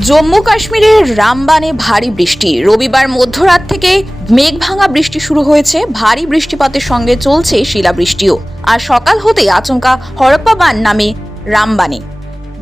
জম্মু কাশ্মীরের রামবানে ভারী বৃষ্টি। রবিবার মধ্যরাত থেকে মেঘভাঙা বৃষ্টি শুরু হয়েছে। ভারী বৃষ্টিপাতের সঙ্গে চলছে শিলাবৃষ্টিও। আর সকাল হতেই আচমকা হরপ্পা বান নামে রামবানে।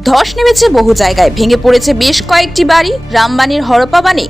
ধস নেমেছে বহু জায়গায়। ভেঙে পড়েছে বেশ কয়েকটি বাড়ি। রামবানের হরপ্পা বানে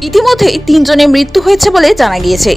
ইতিমধ্যেই তিনজনের মৃত্যু হয়েছে বলে জানা গিয়েছে।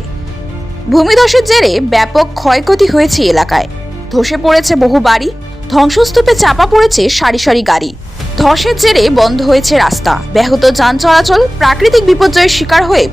ভূমিধসের জেরে ব্যাপক ক্ষয়ক্ষতি হয়েছে এলাকায়। ধসে পড়েছে বহু বাড়ি। ধ্বংসস্তূপে চাপা পড়েছে সারি সারি গাড়ি। ধসের জেরে বন্ধ হয়েছে রাস্তা। ব্যাহত যান চলাচল, প্রাকৃতিক বিপর্যয়ের শিকার হয়ে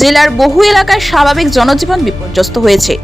জেলার বহু এলাকায় স্বাভাবিক জনজীবন বিপর্যস্ত হয়েছে।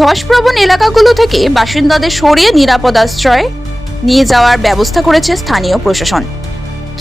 ধসপ্রবণ এলাকাগুলো থেকে বাসিন্দাদের সরিয়ে নিরাপদ আশ্রয়ে নিয়ে যাওয়ার ব্যবস্থা করেছে স্থানীয় প্রশাসন।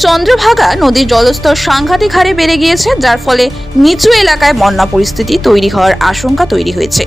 চন্দ্রভাগা নদীর জলস্তর সাংঘাতিক হারে বেড়ে গিয়েছে, যার ফলে নিচু এলাকায় বন্যা পরিস্থিতি তৈরি হওয়ার আশঙ্কা তৈরি হয়েছে।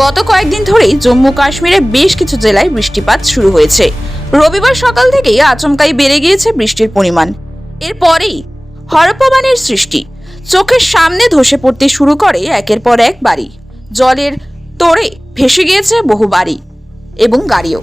গত কয়েকদিন ধরেই জম্মু কাশ্মীরে বেশ কিছু জেলায় বৃষ্টিপাত শুরু হয়েছে। রবিবার সকাল থেকেই আচমকাই বেড়ে গিয়েছে বৃষ্টির পরিমাণ। এরপরেই হরপবানের সৃষ্টি। চোখের সামনে ধসে পড়তে শুরু করে একের পর এক বাড়ি। জলের তোড়ে ভেসে গিয়েছে বহু বাড়ি এবং গাড়িও।